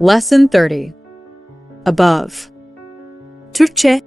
Lesson 30 Above. Türkçe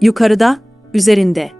yukarıda, üzerinde.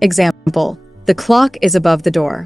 Example The clock is above the door.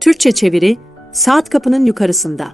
Türkçe çeviri saat kapının yukarısında.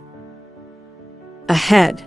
Ahead.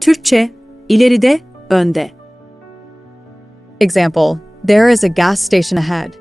Türkçe ileride, önde. Example There is a gas station ahead.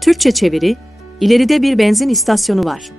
Türkçe çeviri ileride bir benzin istasyonu var.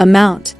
Amount.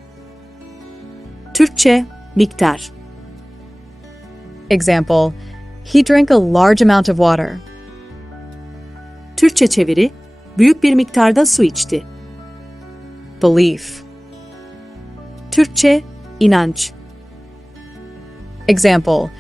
Türkçe miktar. Example He drank a large amount of water. Türkçe çeviri büyük bir miktarda su içti. Belief. Türkçe inanç. Example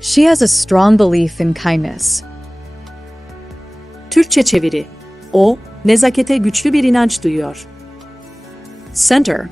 She has a strong belief in kindness. Türkçe çeviri o nezakete güçlü bir inanç duyuyor. Center.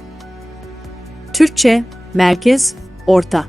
Türkçe merkez, orta.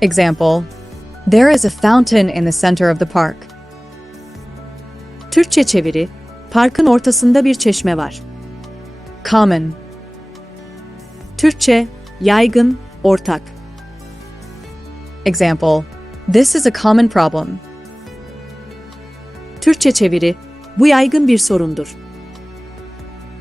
Example There is a fountain in the center of the park. Türkçe çeviri parkın ortasında bir çeşme var. Common. Türkçe yaygın, ortak. Example This is a common problem. Türkçe çeviri bu yaygın bir sorundur.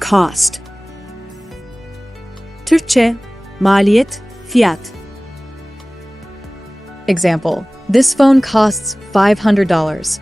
Cost. Türkçe maliyet, fiyat. Example This phone costs $500.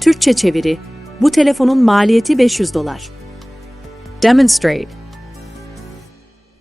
Türkçe çeviri bu telefonun maliyeti 500 dolar. Demonstrate.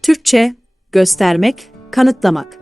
Türkçe göstermek, kanıtlamak.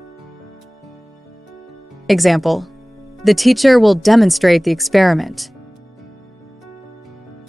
Example The teacher will demonstrate the experiment.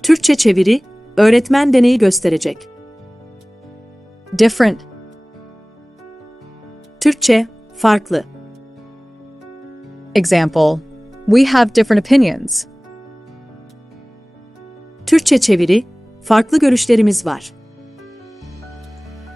Türkçe çeviri öğretmen deneyi gösterecek. Different. Türkçe farklı. Example We have different opinions. Türkçe çeviri farklı görüşlerimiz var.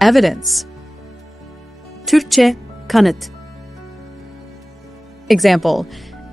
Evidence. Türkçe kanıt. Example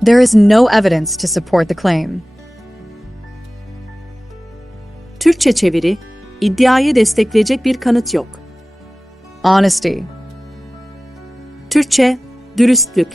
There is no evidence to support the claim. Türkçe çeviri iddiayı destekleyecek bir kanıt yok. Honesty. Türkçe dürüstlük.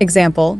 Example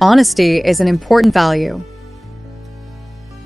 Honesty is an important value.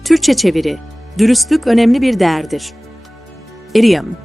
Türkçe çeviri dürüstlük önemli bir değerdir. Idiom.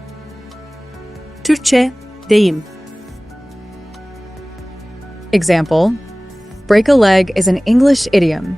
Türkçe deyim. Example Break a leg is an English idiom.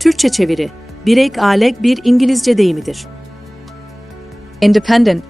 Türkçe çeviri break a leg bir İngilizce deyimidir. Independent.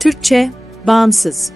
Türkçe bağımsız.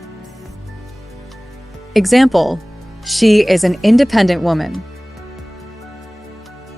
Example She is an independent woman.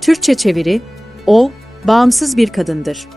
Türkçe çeviri o bağımsız bir kadındır.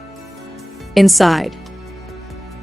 Inside.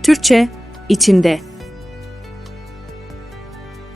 Türkçe içinde.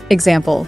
Example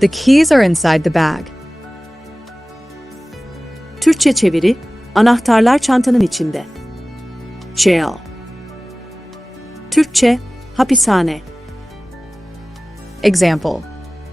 The keys are inside the bag. Türkçe çeviri anahtarlar çantanın içinde. Jail. Türkçe hapishane. Example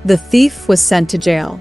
The thief was sent to jail.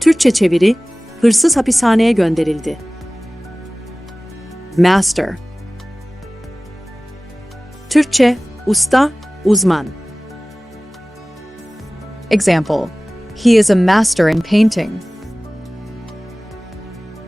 Türkçe çeviri hırsız hapishaneye gönderildi. Master. Türkçe usta, uzman. Example He is a master in painting.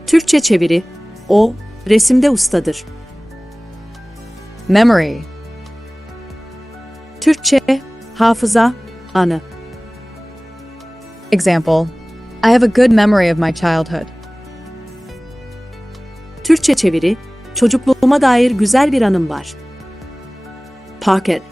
Türkçe çeviri o resimde ustadır. Memory. Türkçe hafıza, anı. Example I have a good memory of my childhood. Türkçe çeviri çocukluğuma dair güzel bir anım var. Pocket.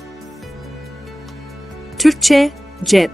Türkçe cep.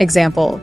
Example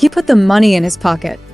He put the money in his pocket.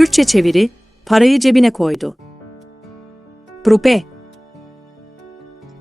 Türkçe çeviri parayı cebine koydu. Brupe.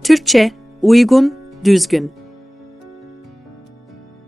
Türkçe uygun, düzgün.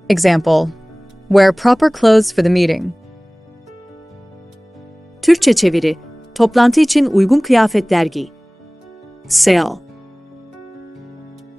Example Wear proper clothes for the meeting. Türkçe çeviri toplantı için uygun kıyafetler giy. Sale.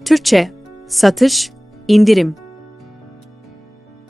Türkçe satış, indirim.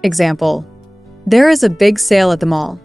Example There is a big sale at the mall.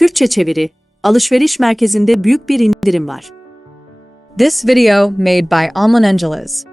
Türkçe çeviri. Alışveriş merkezinde büyük bir indirim var. This video made by Amlan Angeles.